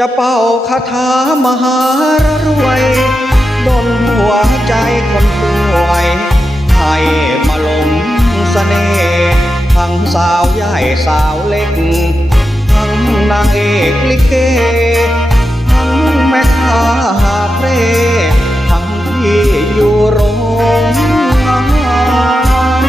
จะเป่าคาถามหารรวยดนหัวใจคนสวยให้มาหลงเสน่ห์ทั้งสาวใหญ่สาวเล็ก ทั้งนางเอกลิเก ทั้งแม่ค้าหาเร่ทั้งที่อยู่โรงงาน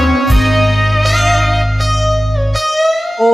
โอ้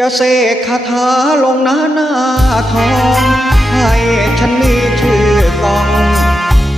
จะเสกคาถาลงหน้าหน้าทอง ให้ฉันมีชื่อกอง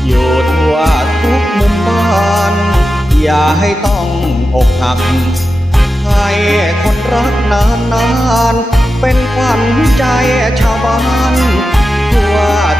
อยู่ทั่วทุกมุมบ้าน อย่าให้ต้องอกหัก ให้คนรักนานนานเป็นขวัญใจชาวบ้าน ทั่ว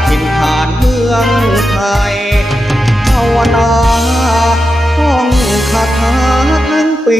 ถิ่นฐานเมืองไทยภาวนาท่องคาถาทั้งปี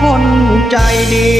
คนใจดี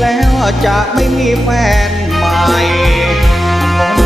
แล้วจะไม่มีแฟนใหม่คน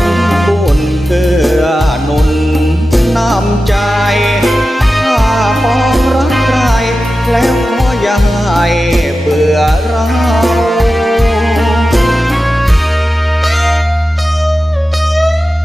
บุญเกื้อหนุนน้ำใจ ถ้าปองรักใครแล้วขออย่าให้เบื่อเรา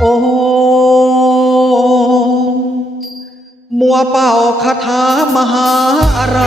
โอ้มัวเป่าคาถามหาอะไร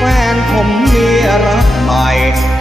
แฟนผมมีรักใหม่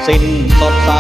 สิ้นสดใส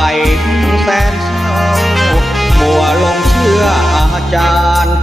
แสนเศร้ามัวหลงเชื่ออาจารย์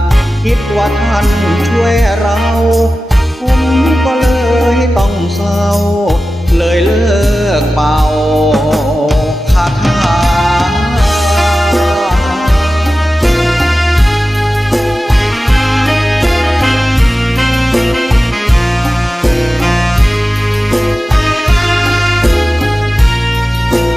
คิดว่าท่านช่วยเรา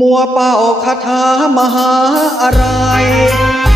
มัวเป่าคาถามหาอะไร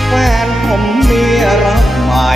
แฟนผมมีรักใหม่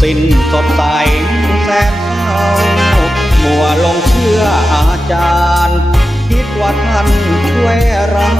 สิ้นสดใสแสนเศร้ามัวลงเชื่ออาจารย์ คิดว่าท่านช่วยเรา